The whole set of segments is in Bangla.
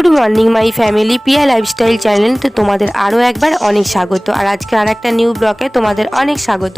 Good morning, my family. Piya lifestyle channel তো তোমাদের আরও একবার অনেক স্বাগত। আর আজকে আর একটা নিউ ব্লকে তোমাদের অনেক স্বাগত।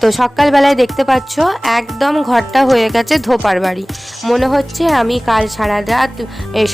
তো সকালবেলায় দেখতে পাচ্ছ, একদম ঘরটা হয়ে গেছে ধোপার বাড়ি। মনে হচ্ছে আমি কাল সারা রাত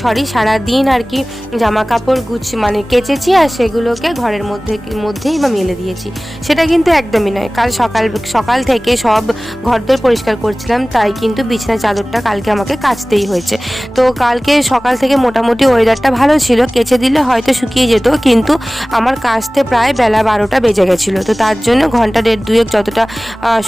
সরি সারা দিন আর কি জামা কাপড় গুছ মানে কেচেছি আর সেগুলোকে ঘরের মধ্যে, মধ্যেই বা মেলে দিয়েছি। সেটা কিন্তু একদমই নয়। কাল সকাল সকাল থেকে সব ঘরদোর পরিষ্কার করছিলাম, তাই কিন্তু বিছানা চাদরটা কালকে আমাকে কাচতেই হয়েছে। তো কালকে সকাল থেকে মোটামুটি ওয়েদারটা ভালো ছিল, কেচে দিলে হয়তো শুকিয়ে যেত, কিন্তু আমার কাচতে প্রায় বেলা বারোটা বেজে গেছিল। তো তার জন্য ঘণ্টা দেড় দুয়েক যতটা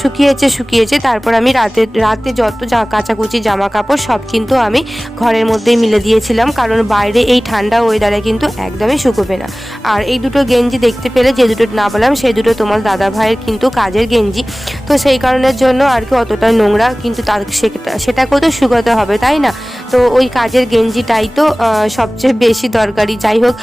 শুকিয়েছে শুকিয়েছে, তারপর আমি রাতে রাতে যত যা কাচাকুচি জামা কাপড় সব কিন্তু আমি ঘরের মধ্যেই মিলে দিয়েছিলাম, কারণ বাইরে এই ঠান্ডা ওয়েদারে কিন্তু একদমই শুকোবে না। আর এই দুটো গেঞ্জি দেখতে পেলে যে দুটো না বললাম সেই দুটো তোমার দাদা ভাইয়ের কিন্তু কাজের গেঞ্জি। তো সেই কারণের জন্য আর কি অতটা নোংরা, কিন্তু তার সেটা, সেটাকেও তো শুকোতে হবে, তাই না? তো ওই কাজের গেঞ্জিটাই তো সবচেয়ে বেশি দরকারি। যাই হোক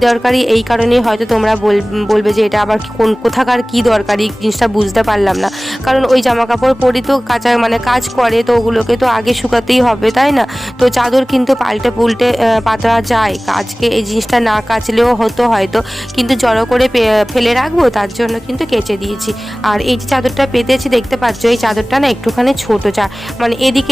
দরকারি এই কারণেই হয়তো তোমরা বল- বলবে যে এটা আবার কোন, কোথাকার কি দরকারি, জিনিসটা বুঝতে পারলাম না। কারণ ওই জামা কাপড় পরি তো কাঁচা মানে কাজ করে, তো ওগুলোকে তো আগে শুকাতেই হবে, তাই না? তো চাদর কিন্তু পাল্টে পুল্টে পাতা যায়। কাজকে এই জিনিসটা না কাচলেও হতো হয়তো। কিন্তু জড়ো করে ফেলে রাখব, তার জন্য কিন্তু কেচে দিয়েছি। আর এই যে চাদরটা পেতেছি, দেখতে পাচ্ছ, এই চাদরটা না একটুখানি ছোটো চা মানে এদিক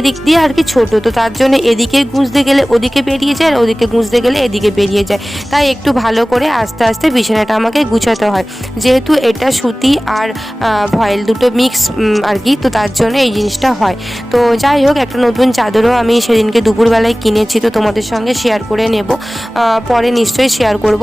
এদিক দিয়ে আর কি ছোটো, তো তার জন্য এদিকে গুঁজতে গেলে ওদিকে বেরিয়ে যায়, আর ওদিকে গুঁজতে গেলে এদিকে বেরিয়ে যায়। তাই একটু ভালো করে আস্তে আস্তে বিছানাটা আমাকে গুছাতে হয়। যেহেতু এটা সুতি আর ভয়েল দুটো মিক্স আর কি, তো তার জন্য এই জিনিসটা হয়। তো যাই হোক, একটা নতুন চাদরও আমি সেদিনকে দুপুরবেলায় কিনেছি, তো তোমাদের সঙ্গে শেয়ার করে নেব। পরে নিশ্চয়ই শেয়ার করব।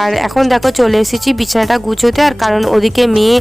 আর এখন দেখো, চলে এসেছি বিছানাটা গুছোতে, আর কারণ ওদিকে মেয়ে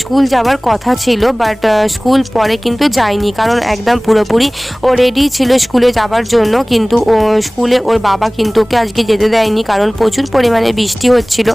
স্কুল যাওয়ার কথা ছিল বাট স্কুল পরে কিন্তু যায়নি, কারণ একদম পুরোপুরি ও রেডি ছিল স্কুলে যাবার জন্য কিন্তু ও, স্কুলে ওর বাবা কিন্তু ওকে আজকে যেতে দেয়নি কারণ প্রচুর পরিমাণে বৃষ্টি হচ্ছিল।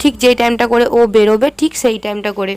ঠিক যেই টাইমটা করে ও বেরোবে, ঠিক সেই টাইমটা করে।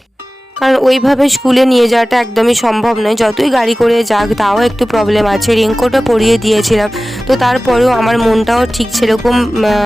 কারণ ওইভাবে স্কুলে নিয়ে যাওয়াটা একদমই সম্ভব নয়। যতই গাড়ি করে যাক, তাও একটু প্রবলেম আছে। রেনকোটও পরিয়ে দিয়েছিলাম। তো তারপরেও আমার মনটাও ঠিক সেরকম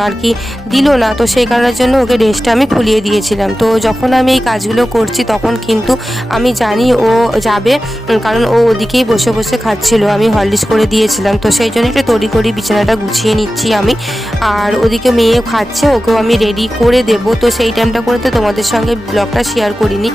আর কি দিল না। তো সেই কারণের জন্য ওকে ড্রেসটা আমি খুলিয়ে দিয়েছিলাম। তো যখন আমি এই কাজগুলো করছি, তখন কিন্তু আমি জানি ও যাবে, কারণ ও ওদিকেই বসে বসে খাচ্ছিল। আমি হরলিক্স করে দিয়েছিলাম। তো সেই জন্য একটু তড়ি করি বিছানাটা গুছিয়ে নিচ্ছি আমি। আর ওদিকে মেয়ে খাচ্ছে, ওকেও আমি রেডি করে দেবো। তো সেই টাইমটা করে তো তোমাদের সঙ্গে ব্লগটা শেয়ার করিনি।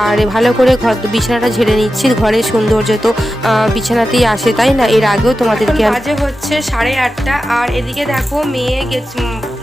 আর ভালো করে ঘর বিছানাটা ঝেড়ে নিচ্ছি ঘরের সৌন্দর্য তো আহ, বিছানাতেই আসে তাই না? এর আগেও তোমাদেরকে বাজে হচ্ছে সাড়ে আটটা আর এদিকে দেখো মেয়ে গেছে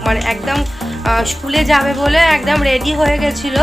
মানে একদম স্কুলে যাবে বলে একদম রেডি হয়ে গেছিল।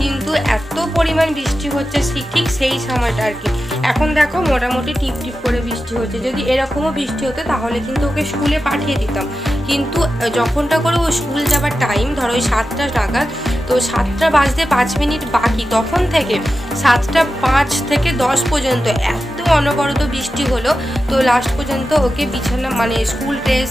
কিন্তু এত পরিমাণ বৃষ্টি হচ্ছে ঠিক সেই সময়টা আর কি। এখন দেখো মোটামুটি টিপ টিপ করে বৃষ্টি হচ্ছে। যদি এরকমও বৃষ্টি হতো তাহলে কিন্তু ওকে স্কুলে পাঠিয়ে দিতাম। কিন্তু যখনটা করে ও স্কুল যাবার টাইম ধরো ওই সাতটা নাগাদ, তো সাতটা বাজতে পাঁচ মিনিট বাকি। তখন থেকে সাতটা পাঁচ থেকে দশ পর্যন্ত এত অনবরত বৃষ্টি হলো, তো লাস্ট পর্যন্ত ওকে বিছানা মানে স্কুল ড্রেস,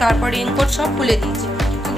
তারপর রেনকোট সব খুলে দিয়েছি।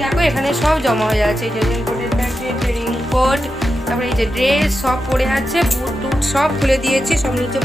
দেখো এখানে সব জমা হয়ে আছে। যে রেনকোটের প্যাকেট রেনকোট তারপরে এই যে ড্রেস সব পরে আছে, বুট টুট সব খুলে দিয়েছি, সব নিচে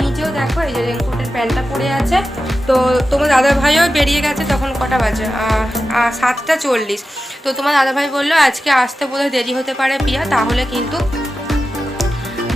নিচেও দেখো এই যে রেনকোটের প্যান্টটা পরে আছে। তো তোমার দাদা ভাইও বেরিয়ে গেছে তখন কটা বাজে? সাতটা চল্লিশ। তো তোমার দাদা ভাই বলল, আজকে আসতে বোধহয় দেরি হতে পারে পিয়া তাহলে কিন্তু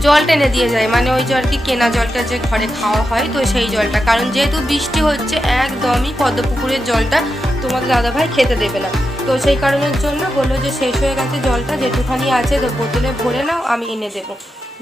জল টেনে দিয়ে যায়। মানে ওই জল কি কেনা জলটা যে ঘরে খাওয়া হয়, তো সেই জলটা। কারণ যেহেতু বৃষ্টি হচ্ছে, একদমই পদ্মপুকুরের জলটা তোমাদের দাদাভাই খেতে দেবে না। তো সেই কারণের জন্য বলল যে শেষ হয়ে গেছে জলটা, যেটুখানি আছে তো বোতলে ভরে নাও, আমি এনে দেবো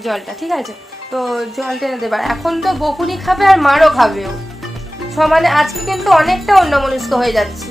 জলটা, ঠিক আছে? তো জলটা এনে দেবার এখন তো বকুনি খাবে আর মারও খাবেও সমানে আজকে কিন্তু অনেকটা অন্যমনস্ক হয়ে যাচ্ছে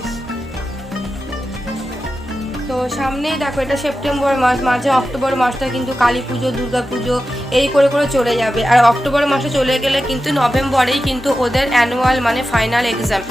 তো সামনেই দেখো, এটা সেপ্টেম্বর মাস, মাঝে অক্টোবর মাসটা কিন্তু কালী পুজো, দুর্গা পুজো, এই করে করে চলে যাবে। আর অক্টোবর মাসে চলে গেলে কিন্তু নভেম্বরেই কিন্তু ওদের অ্যানুয়াল মানে ফাইনাল এক্সাম।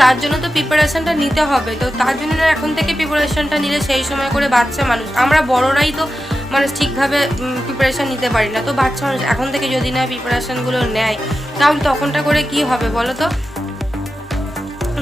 তার জন্য তো প্রিপারেশনটা নিতে হবে। তো তার জন্য এখন থেকে প্রিপারেশনটা নিলে সেই সময় করে বাচ্চা মানুষ আমরা বড়রাই তো মানে ঠিকভাবে প্রিপারেশন নিতে পারি না। তো বাচ্চা মানুষ এখন থেকে যদি না প্রিপারেশনগুলো নেয়, তাহলে তখনটা করে কি হবে বলো তো?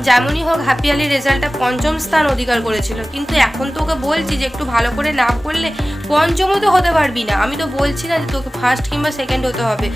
যেমনই হোক হ্যাপি আলির রেজাল্টটা পঞ্চম স্থান অধিকার করেছিল। কিন্তু এখন তো ওকে বলছি যে একটু ভালো করে না করলে পঞ্চমও তো হতে পারবি না। আমি তো বলছি না যে তোকে ফার্স্ট কিংবা সেকেন্ড হতে হবে।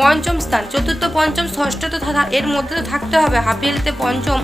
পঞ্চম স্থান, চতুর্থ, পঞ্চম, ষষ্ঠ তো এর মধ্যে তো থাকতে হবে। হাফ ইয়ারলিতে পঞ্চম,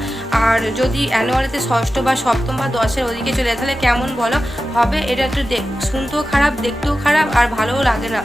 আর যদি অ্যানুয়ালিতে ষষ্ঠ বা সপ্তম বা দশের ওদিকে চলে তাহলে কেমন বলো? হবে, এটা একটু দেখ, শুনতেও খারাপ, দেখতেও খারাপ, আর ভালোও লাগে না।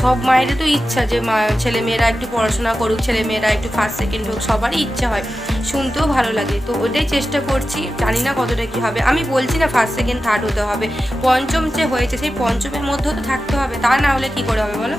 সব মায়েরই তো ইচ্ছা যে মা, ছেলে মেয়েরা একটু পড়াশোনা করুক, ছেলে মেয়েরা একটু ফার্স্ট সেকেন্ড হোক, সবারই ইচ্ছা হয়। শুনতেও ভালো লাগে। তো ওটাই চেষ্টা করছি, জানি না কতটা কী হবে। আমি বলছি না ফার্স্ট সেকেন্ড থার্ড হতে হবে। পঞ্চম যে হয়েছে, সেই পঞ্চমের মধ্যেও তো থাকতে হবে। তা না হলে কী করে হবে বলো?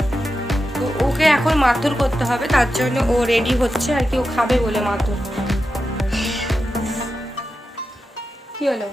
তো ওকে এখন মারধর করতে হবে। তার জন্য ও রেডি হচ্ছে আর কি, ও খাবে বলে মারধর। কি হলো?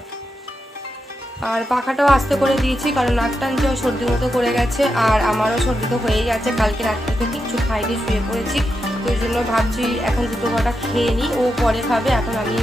আর পাখাটাও আস্তে করে দিয়েছি, কারণ নাক টানছেও সর্দি মতো করে গেছে, আর আমারও সর্দি তো হয়েই গেছে। কালকে রাত্রে তো কিচ্ছু খাইনি, শুয়ে পড়েছি। তো ওই জন্য ভাবছি এখন দুটো কটা খেয়ে নিই, ও পরে খাবে, এখন আমি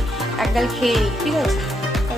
একগাল খেয়ে নিই, ঠিক আছে?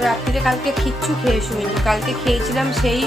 রাত্রিতে কালকে কিচ্ছু খেয়ে শুইনি। কালকে খেয়েছিলাম সেই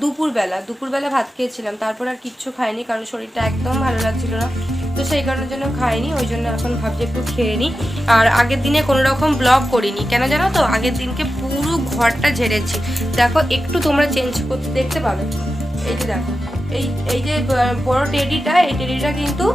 দুপুরবেলা দুপুরবেলা ভাত খেয়েছিলাম। তারপর আর কিচ্ছু খাইনি, কারণ শরীরটা একদম ভালো লাগছিল না। তো সেই কারণের জন্য খাইনি, ওই জন্য এখন ভাবছি একটু খেয়ে নিই। আর আগের দিনে কোনো রকম ব্লগ করিনি। কেন জানো তো? আগের দিনকে পুরো ঘরটা ঝেড়েছি। দেখো, একটু তোমরা চেঞ্জ করতে, দেখতে পাবে। এই যে দেখো। এই এই যে বড় টেডিটা, এই টেডিটা কিন্তু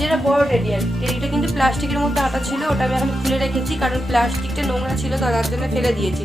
যেটা বড় টেডি আর টেডিটা কিন্তু প্লাস্টিকের মধ্যে আটা ছিল, ওটা আমি এখন খুলে রেখেছি, কারণ প্লাস্টিকটা নোংরা ছিল তার জন্য ফেলে দিয়েছি।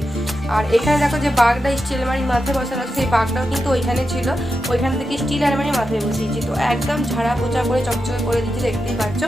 আর এখানে দেখো যে বাঘটা স্টিল আলমারির মাথায় বসানো আছে, সেই বাঘটাও কিন্তু ওইখানে ছিল। ওইখান থেকে স্টিল আলমারির মাথায় বসিয়েছি। তো একদম ঝাড়া পোচা করে, চকচকে করে দিচ্ছি দেখতেই পাচ্ছ।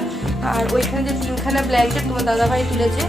আর ওইখানে যে তিনখানা ব্ল্যাঙ্কেট তোমার দাদাভাই তুলেছে,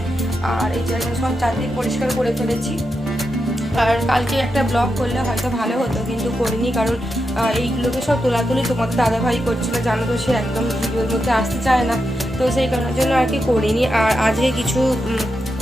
আর এই জায়গায় সব চারদিক পরিষ্কার করে ফেলেছি। আর কালকে একটা ব্লগ করলে হয়তো ভালো হতো, কিন্তু করিনি কারণ এইগুলোকে সব তোলাতুলি তোমাদের দাদাভাই করছিল, জানো তো সে একদম ভিডিওর মধ্যে আসতে চায় না। তো সেই কারণের জন্য আর কি করিনি। আর আজকে কিছু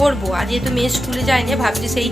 করব। আজ যেহেতু মেয়ে স্কুলে যায়নি, ভাবছি সেই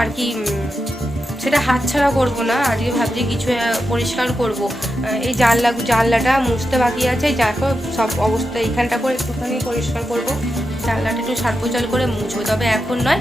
আর কি সেটা হাতছাড়া করব না। আজকে ভাবছি কিছু পরিষ্কার করব। এই জানলা, জানলাটা মুছতে বাকি আছে এই দেখো সব অবস্থা এইখানটা করে একটুখানি পরিষ্কার করব। জানলাটা একটু সার্পচাল করে মুছবো, তবে এখন নয়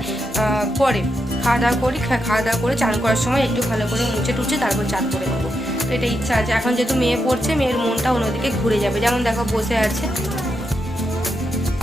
পরে। খাওয়া দাওয়া করি খাওয়া দাওয়া করে চান করার সময় একটু ভালো করে মুছে টুছে তারপর চান করে নেব। তো এটা ইচ্ছা আছে। এখন যেহেতু মেয়ে পড়ছে, মেয়ের মনটা অন্যদিকে ঘুরে যাবে। যেমন দেখো বসে আছে।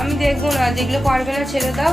আমি দেখব না, যেগুলো পারবে না ছেড়ে দাও,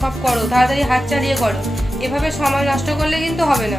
সব করো। তাড়াতাড়ি হাত চালিয়ে করো। এভাবে সময় নষ্ট করলে কিন্তু হবে না।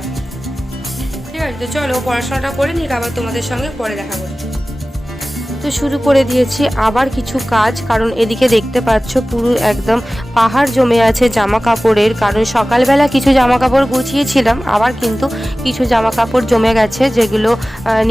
ঠিক আছে? তো চলো, পড়াশোনাটা করে নিক আবার তোমাদের সঙ্গে পরে দেখা করছি। তো শুরু করে দিয়েছি। আবার কিছু কাজ, কারণ এদিকে দেখতে পাচ্ছ পুরো একদম পাহাড় জমে আছে জামা কাপড়ের কারণ সকালবেলা কিছু জামা কাপড় গুছিয়েছিলাম, আবার কিন্তু কিছু জামা কাপড় জমে গেছে যেগুলো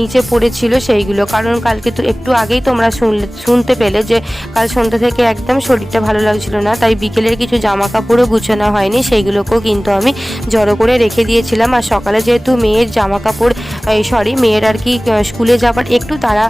নিচে পড়েছিল সেইগুলো। কারণ কালকে তো একটু আগেই তোমরা শুনলে, শুনতে পেলে যে কাল সন্ধ্যা থেকে একদম শরীরটা ভালো লাগছিল না, তাই বিকেলের কিছু জামা কাপড়ও গুছানো হয়নি, সেইগুলোকেও কিন্তু আমি জড়ো করে রেখে দিয়েছিলাম। আর সকালে যেহেতু মেয়ের জামা কাপড় সরি মেয়ের আর কি স্কুলে যাবার একটু তারা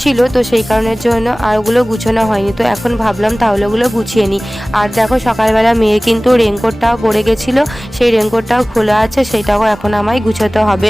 ছিল, তো সেই কারণের জন্য আর ওগুলো গুছানো হয়নি। তো এখন ভাবলাম তাহলে ওগুলো গুছিয়ে নিই। আর দেখো, সকালবেলা মেয়ে কিন্তু রেনকোটটাও পড়ে গেছিল। সেই রেনকোটটাও খোলা আছে সেইটাও এখন আমায় গুছাতে হবে।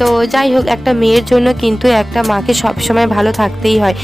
তো যাই হোক, একটা মেয়ের জন্য কিন্তু একটা মাকে সবসময় ভালো থাকতেই হয়।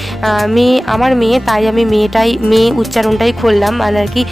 মেয়ে আমার মেয়ে, তাই আমি মেয়েটাই, মেয়ে উচ্চারণটাই খুললাম। মানে আর কি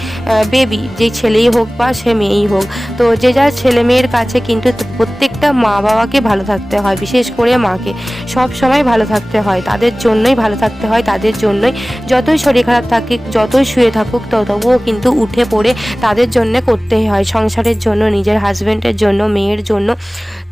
বেবি যে ছেলেই হোক বা সে মেয়েই হোক। তো যে যার ছেলে মেয়ের কাছে কিন্তু প্রত্যেকটা মা বাবাকে ভালো থাকতে হয়। বিশেষ করে মাকে। সব সময় ভালো থাকতে হয়, তাদের জন্যই ভালো থাকতে হয়, তাদের জন্যই। যতই শরীর খারাপ থাকে যতই শুয়ে থাকুক ততবুও তবুও কিন্তু উঠে পড়ে তাদের জন্য করতেই হয়। সংসারের জন্য, নিজের হাজব্যান্ডের জন্য, মেয়ের জন্য।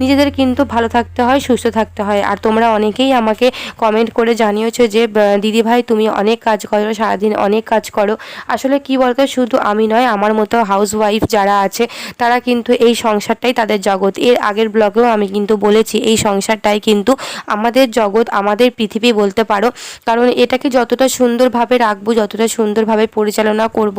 নিজেদের কিন্তু ভালো থাকতে হয়, সুস্থ থাকতে হয়। আর তোমরা অনেকেই আমাকে কমেন্ট করে জানিয়েছো যে দিদি ভাই, তুমি অনেক কাজ করো, সারাদিন অনেক কাজ করো। আসলে কি বলতো, শুধু আমি নয়, আমার মতো হাউস ওয়াইফ যারা আছে, তারা কিন্তু এই সংসারটাই তাদের জগৎ। এর আগের ব্লগেও আমি কিন্তু বলেছি, এই সংসারটাই কিন্তু আমাদের জগৎ, আমাদের পৃথিবী বলতে পারো। কারণ এটাকে যতটা সুন্দরভাবে রাখব, যতটা সুন্দরভাবে পরিচালনা করব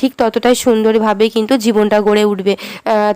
ঠিক ততটাই সুন্দরভাবে কিন্তু জীবনটা গড়ে উঠবে।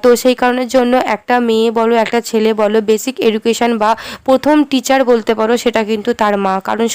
তো সেই কারণের জন্য একটা মেয়ে বলো একটা ছেলে বলো বেসিক এডুকেশন বা প্রথম টিচার বলতে পারো, সেটা কিন্তু তার মা। কারণ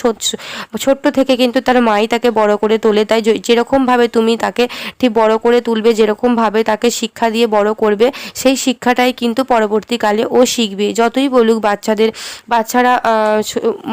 ছোট্ট থেকে কিন্তু তার মাই তাকে বড় করে তোলে। তাই যেরকমভাবে তুমি তাকে ঠিক বড় করে তুলবে, যেরকমভাবে তাকে শিক্ষা দিয়ে বড় করবে, সেই শিক্ষাটাই কিন্তু পরবর্তীকালে ও শিখবে। যতই বলুক বাচ্চাদের, বাচ্চারা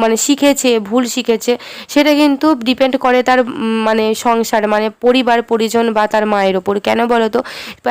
মানে শিখেছে, ভুল শিখেছে, সেটা কিন্তু ডিপেন্ড করে তার মানে সংসার মানে পরিবার, পরিজন বা তার মায়ের ওপর। কেন বলো তো?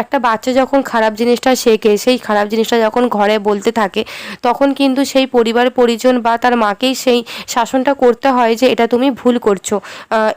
একটা বাচ্চা যখন খারাপ জিনিসটা শেখে, সেই খারাপ জিনিসটা যখন ঘরে বলতে থাকে, তখন কিন্তু সেই পরিবার, পরিজন বা তার মাকেই সেই শাসনটা করতে হয় যে এটা তুমি ভুল করছ।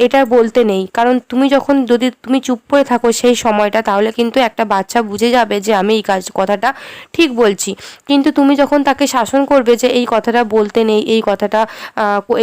এটা বলতে নেই। কারণ তুমি যখন যদি তুমি চুপ করে থাকো সেই সময়টা, তাহলে কিন্তু একটা বাচ্চা বুঝে যাবে যে আমি এই কাজ, কথাটা ঠিক বলছি। কিন্তু তুমি যখন তাকে শাসন করবে যে এই কথাটা বলতে নেই, এই কথাটা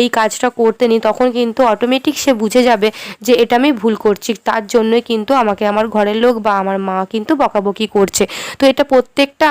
এই কাজটা করতে নেই, তখন কিন্তু অটোমেটিক সে বুঝে যাবে যে এটা আমি ভুল করছি। তার জন্যই কিন্তু আমাকে আমার ঘরের লোক বা আমার মা কিন্তু বকাবকি করছে। তো এটা প্রত্যেকটা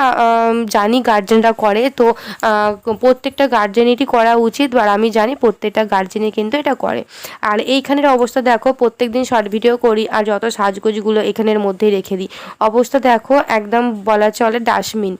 জানি গার্জেনরা করে, তো প্রত্যেকটা গার্জেনেরই করা উচিত, আর আমি জানি প্রত্যেকটা গার্জেনই কিন্তু এটা করে। আর এইখানের অবস্থা দেখো প্রত্যেক দিন শর্ট ভিডিও করি, আর যত সাজগোজগুলো এখানের মধ্যেই রেখে দিই। অবস্থা দেখো, একদম বলা চলে ডাস্টবিন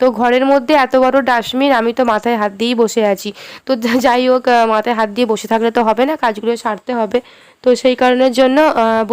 তো ঘরের মধ্যে এত বড় ডাস্টবিন আমি তো মাথায় হাত দিয়েই বসে আছি। তো যাই হোক মাথায় হাত দিয়ে বসে থাকলে তো হবে না, কাজগুলো সারতে হবে। তো সেই কারণের জন্য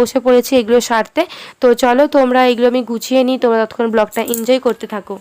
বসে পড়েছি এগুলো সারতে। তো চলো, তোমরা এগুলো আমি গুছিয়ে নিই, তোমরা ততক্ষণ ব্লগটা এনজয় করতে থাকো।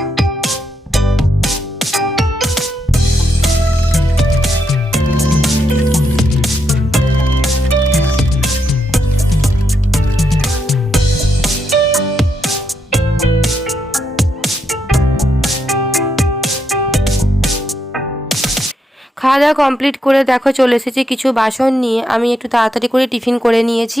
দাওয়া কমপ্লিট করে দেখো, চলে এসেছি কিছু বাসন নিয়ে। আমি একটু তাড়াতাড়ি করে টিফিন করে নিয়েছি।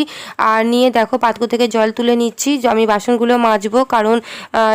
আর নিয়ে দেখো পাতকু থেকে জল তুলে নিচ্ছি। আমি বাসনগুলো মাজবো, কারণ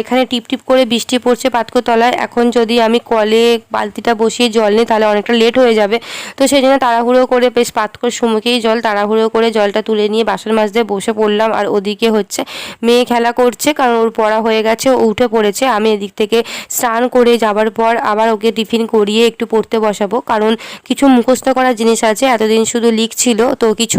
এখানে টিপ টিপ করে বৃষ্টি পড়ছে পাতকু তলায় এখন যদি আমি কলে বালতিটা বসিয়ে জল নিই, তাহলে অনেকটা লেট হয়ে যাবে। তো সেই জন্য তাড়াহুড়ো করে বেশ পাতকর সুমুখেই জল, তাড়াহুড়ো করে জলটা তুলে নিয়ে বাসন মাজতে বসে পড়লাম। আর ওদিকে হচ্ছে, মেয়ে খেলা করছে, কারণ ওর পড়া হয়ে গেছে, ও উঠে পড়েছে। আমি এদিক থেকে স্নান করে যাবার পর আবার ওকে টিফিন করিয়ে একটু পড়তে বসাবো, কারণ কিছু মুখস্থ করার জিনিস আছে, এতদিন শুধু লিখছিল তো কিছু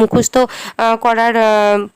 মুখস্থ করার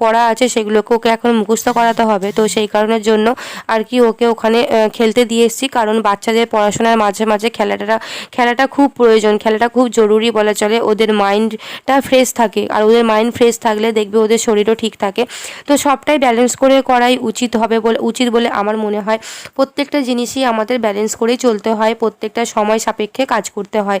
পড়া আছে, সেগুলোকে ওকে এখন মুখস্থ করাতে হবে। তো সেই কারণের জন্য আর কি ওকে ওখানে খেলতে দিয়ে এসেছি। কারণ বাচ্চাদের পড়াশোনার মাঝে মাঝে খেলাটা খেলাটা খুব প্রয়োজন, খেলাটা খুব জরুরি বলা চলে। ওদের মাইন্ডটা ফ্রেশ থাকে আর ওদের মাইন্ড ফ্রেশ থাকলে দেখবে ওদের শরীরও ঠিক থাকে। তো সবটাই ব্যালেন্স করে করাই উচিত হবে বলে, উচিত বলে আমার মনে হয়। প্রত্যেকটা জিনিসই আমাদের ব্যালেন্স করেই চলতে হয়, প্রত্যেকটা সময় সাপেক্ষে কাজ করতে হয়।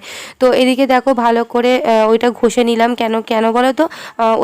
তো এদিকে দেখো ভালো করে ওইটা ঘষে নিলাম। কেন কেন বলো তো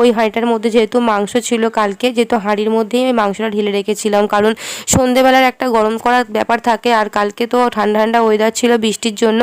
ওই হাঁড়িটার মধ্যে যেহেতু মাংস ছিল কালকে, যেহেতু হাঁড়ির মধ্যেই আমি মাংসটা ঢেলে রেখেছিলাম। কারণ সন্ধেবেলার একটা গরম করার ব্যাপার থাকে, আর কালকে তো ঠান্ডা ঠান্ডা ওয়েদার ছিল বৃষ্টির জন্য।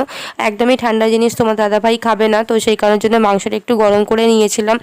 একদমই ঠান্ডা জিনিস তোমার দাদাভাই খাবে না, তো সেই কারণের জন্য মাংসটা একটু গরম করে নিয়েছিলাম।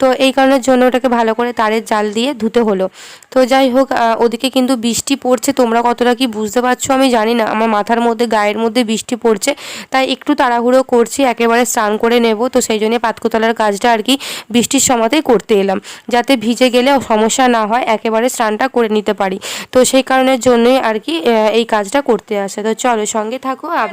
তো এই কারণের জন্য ওটাকে ভালো করে তারের জাল দিয়ে ধুতে হলো। তো যাই হোক ওদিকে কিন্তু বৃষ্টি পড়ছে, তোমরা কতটা কি বুঝতে পারছ আমি জানি না। আমার মাথার মধ্যে, গায়ের মধ্যে বৃষ্টি পড়ছে, তাই একটু তাড়াহুড়ো করছি। একেবারে স্নান করে নেব। তো সেই জন্য পাতকোতলার কাজটা আর কি বৃষ্টির সময়তেই করতে এলাম। যাতে ভিজে গেলে সমস্যা না হয় একেবারে স্নানটা করে নিতে পারি। তো সেই কারণের জন্যই আর কি এই কাজটা করতে আসে। তো চলো সঙ্গে থাকো আর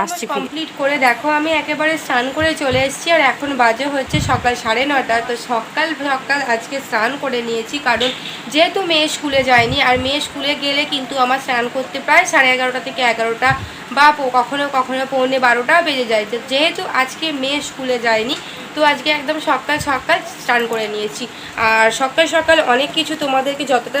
আসছি কমপ্লিট করে দেখো আমি একেবারে স্নান করে চলে এসেছি আর এখন বাজে হচ্ছে সকাল সাড়ে নটা তো সকাল সকাল আজকে স্নান করে নিয়েছি কারণ যেহেতু মেয়ে স্কুলে যায়নি আর মেয়ে স্কুলে গেলে কিন্তু আমার স্নান করতে প্রায় সাড়ে এগারোটা থেকে এগারোটা বা কখনো কখনো পৌনে বারোটা বেজে যায়। তো যেহেতু আজকে মেয়ে স্কুলে যায়নি, তো আজকে একদম সকাল সকাল স্নান করে নিয়েছি। আর সকাল সকাল অনেক কিছু তোমাদেরকে যতটা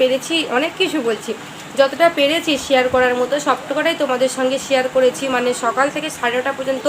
পেরেছি, অনেক কিছু বলছি। যতটা পেরেছি শেয়ার করার মতো, সবটুকুটাই তোমাদের সঙ্গে শেয়ার করেছি। মানে সকাল থেকে সাড়ে নটা পর্যন্ত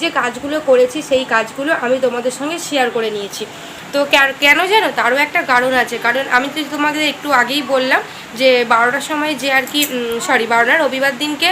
যে কাজগুলো করেছি, সেই কাজগুলো আমি তোমাদের সঙ্গে শেয়ার করে নিয়েছি। তো কেন জানো তারও একটা কারণ আছে। কারণ আমি তো তোমাদের একটু আগেই বললাম যে বারোটার সময় যে আর কি সরি বারোটা রবিবার দিনকে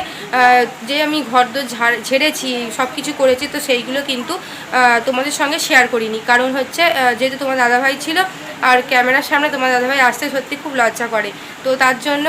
যে আমি ঘর দোর ঝাড়, ঝেড়েছি সব কিছু করেছি, তো সেইগুলো কিন্তু তোমাদের সঙ্গে শেয়ার করিনি। কারণ হচ্ছে যেহেতু তোমার দাদাভাই ছিল, আর ক্যামেরার সামনে তোমার দাদাভাই আসতে সত্যি খুব লজ্জা করে। তো তার জন্য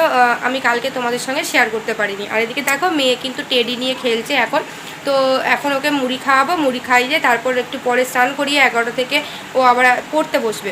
আমি কালকে তোমাদের সঙ্গে শেয়ার করতে পারিনি। আর এদিকে দেখো, মেয়ে কিন্তু টেডি নিয়ে খেলছে এখন। তো এখন ওকে মুড়ি খাওয়াবো, মুড়ি খাইয়ে তারপর একটু পরে স্নান করিয়ে এগারোটা থেকে ও আবার পড়তে বসবে।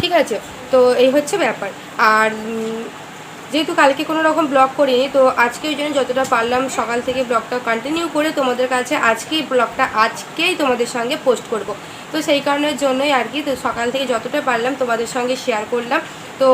ঠিক আছে? তো এই হচ্ছে ব্যাপার। আর যেহেতু কালকে কোনো রকম ব্লগ করিনি, তো আজকে ওই জন্য যতটা পারলাম সকাল থেকে ব্লগটা কন্টিনিউ করে তোমাদের কাছে আজকেই ব্লগটা আজকেই তোমাদের সঙ্গে পোস্ট করব। তো সেই কারণের জন্যই আর কি, তো সকাল থেকে যতটা পারলাম তোমাদের সঙ্গে শেয়ার করলাম। তো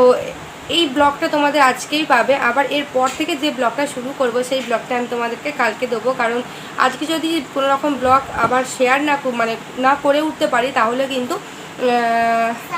এই ব্লগটা তোমাদের আজকেই পাবে। আবার এর পর থেকে যে ব্লগটা শুরু করব, সেই ব্লগটা আমি তোমাদেরকে কালকে দেবো। কারণ আজকে যদি কোনো রকম ব্লগ আবার শেয়ার না মানে না করে উঠতে পারি, তাহলে কিন্তু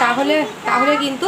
তাহলে তাহলে কিন্তু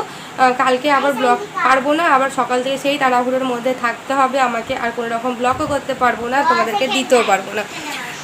কালকে আবার ব্লগ পারব না, আবার সকাল থেকে সেই তাড়াহুড়োর মধ্যে থাকতে হবে, আমাকে আর কোনো রকম ব্লগও করতে পারব না, তোমাদেরকে দিতেও পারব না।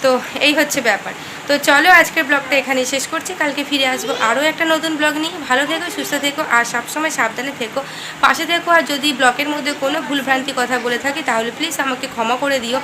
তো এই হচ্ছে ব্যাপার। তো চলো আজকের ব্লগটা এখানে শেষ করছি। কালকে ফিরে আসব আরও একটা নতুন ব্লগ নিয়ে। ভালো থেকো, সুস্থ থেকো, আর সবসময় সাবধানে থেকো। পাশে থেকো, আর যদি ব্লগের মধ্যে কোনো ভুলভ্রান্তি কথা বলে থাকি, তাহলে প্লিজ আমাকে ক্ষমা করে দিও।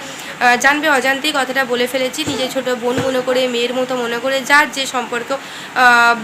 জানবে অজান্তেই কথাটা বলে ফেলেছি। নিজের ছোট বোন মনে করে, মেয়ের মতো মনে করে, যার যে সম্পর্ক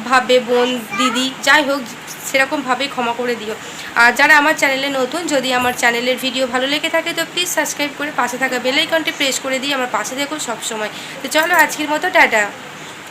ভাবে বোন, দিদি, যাই হোক, সেরকমভাবেই ক্ষমা করে দিও। আর যারা আমার চ্যানেলে নতুন, যদি আমার চ্যানেলের ভিডিও ভালো লেগে থাকে, তো প্লিজ সাবস্ক্রাইব করে পাশে থাকা বেল আইকনটি প্রেস করে দিই আমার পাশে দেখুন সবসময়। তো চলো আজকের মতো, টাটা।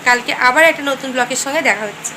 কালকে আবার একটা নতুন ব্লগের সঙ্গে দেখা হচ্ছে।